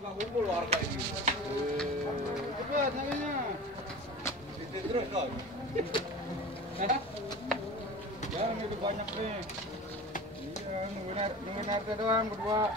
nggak kumpul warga ini. Cepet nyarinya. Itu terus dong. Jangan itu banyak nih. Iya, nungguin nungguin RT doang berdua.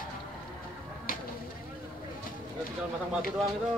Udah tinggal masang batu doang itu.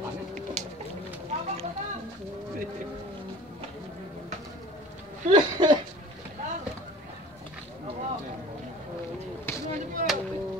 Dandan gitu. Dandan lagi. Ya, eh. Oh, bikin merah dong.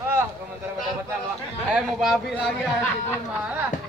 Ah, komentar pertama. Eh mau babi lagi ah itu malah.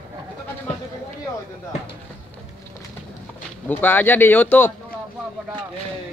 Buka aja di YouTube.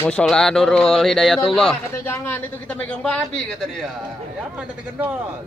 Musola Nurul Hidayatullah. Kata jangan itu kita megang babi kata dia. Jangan ada tegendol.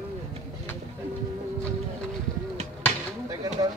Tegendol.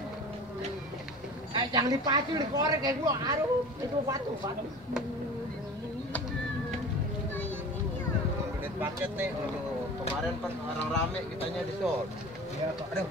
Eh jangan dipacu dikorek kayak gua. Aduh, itu batu, batu. Menit paket nih. Kemarin kan orang rame kitanya di short. Iya. Aduh.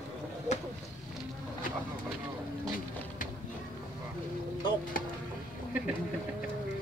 Tok.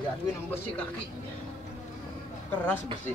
Jatuhin sama besi kaki. Keras besi.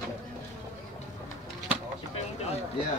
Iya.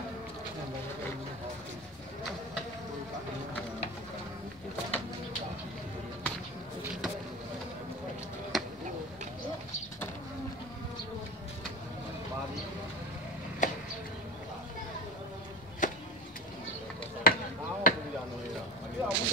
Nói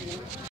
理